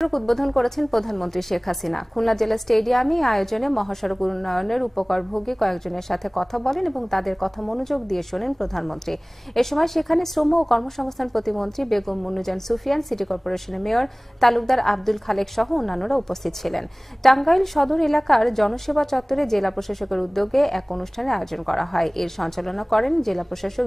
মহাসড়ক উদ্বোধন করেছেন প্রধানমন্ত্রী শেখ হাসিনা। খুলনা জেলা স্টেডিয়ামে আয়োজনে মহাসড়ক উন্নয়নের উপকারভোগী কয়েকজনের সাথে কথা বলেন এবং তাদের কথা মনোযোগ দিয়ে শোনেন প্রধানমন্ত্রী। এ সময় সেখানে শ্রম ও কর্মসংস্থান প্রতিমন্ত্রী বেগম মুন্নুজান সুফিয়ান, সিটি কর্পোরেশনের মেয়র তালুকদার আব্দুল খালেক সহ অন্যান্যরা উপস্থিত ছিলেন। টাঙ্গাইল সদর এলাকার জনসেবা চত্বরে জেলা প্রশাসকের উদ্যোগে এক অনুষ্ঠানে আয়োজন করা হয়। এর সঞ্চালনা করেন জেলা প্রশাসক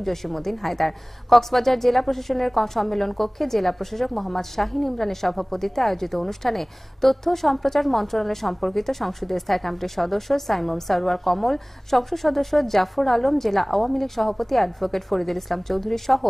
জসিমুদ্দিন হায়দার। কক্সবাজার জেলা প্রশাসনের সম্মেলন কক্ষে জেলা প্রশাসক মোহাম্মদ শাহিন ইমরানের সভাপতিত্বে আয়োজিত অনুষ্ঠানে তথ্য সম্প্রচার মন্ত্রণালয় সম্পর্কিত সংসদীয় স্থায়ী কমিটির সদস্য সাইমম সারোয়ার কমল, সংসদ সদস্য জাফর আলম, জেলা আওয়ামী লীগ সভাপতি অ্যাডভোকেট ফরিদুল ইসলাম চৌধুরী সহ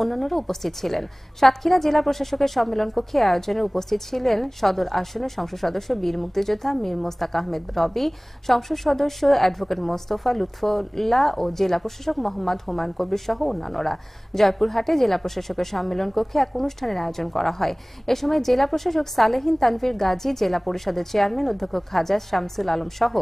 অন্যান্যরা উপস্থিত ছিলেন। সাতক্ষীরা জেলা প্রশাসকের সম্মেলন কক্ষে আয়োজনে উপস্থিত ছিলেন সদর আসনের সংসদ সদস্য বীর মুক্তিযোদ্ধা মীর মোস্তাক আহমেদ রবি, সংসদ সদস্য অ্যাডভোকেট মোস্তফা লুৎফুল্লাহ ও জেলা প্রশাসক মোহাম্মদ হুমায়ুন কবির সহ অন্যান্যরা। জয়পুরহাটে জেলা প্রশাসকের সম্মেলন কক্ষে এক অনুষ্ঠানের আয়োজন করা হয়। এ সময় জেলা প্রশাসক সালেহিন তানভীর গাজী জেলা পরিষদের চেয়ারম্যান অধ্যক্ষ খাজা শামসুল আলম সহ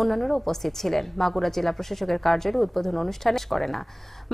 অন্যান্যরা উপস্থিত ছিলেন। মাগুরা জেলা প্রশাসকের কার্যালয় উদ্বোধন অনুষ্ঠানে করে না।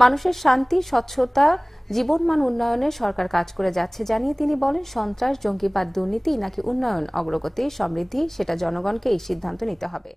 মানুষের শান্তি, স্বচ্ছতা, জীবনমান উন্নয়নে সরকার কাজ করে যাচ্ছে জানিয়ে তিনি বলেন, সন্ত্রাস, জঙ্গিবাদ, দুর্নীতি নাকি উন্নয়ন, অগ্রগতি, সমৃদ্ধি, সেটা জনগণকে এই সিদ্ধান্ত নিতে হবে।